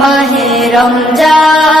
মাহে রমজান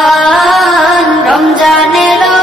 রমজান এলো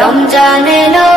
রমজান এলো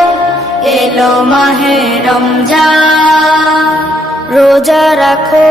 এলো মাহে রমজান। রোজা রাখো,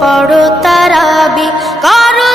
পড়ো তারাবি, করো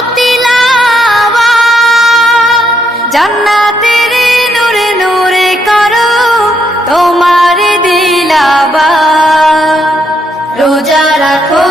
করো তোমার রোজা রাখো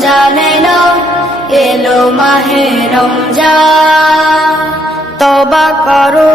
রমজান এলো এলো মাহে রমজান। তবা করো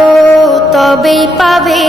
তবে পাবে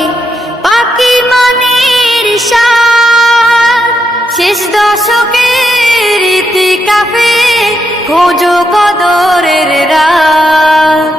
পাকি মানের শেষ দশকের ইতিকাফে খোঁজো কদরের রাত।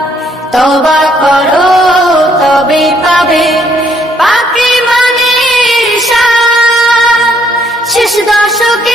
তবা করো তবে পাবে পাকি মানের শেষ দশকের